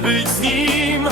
być z nim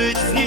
być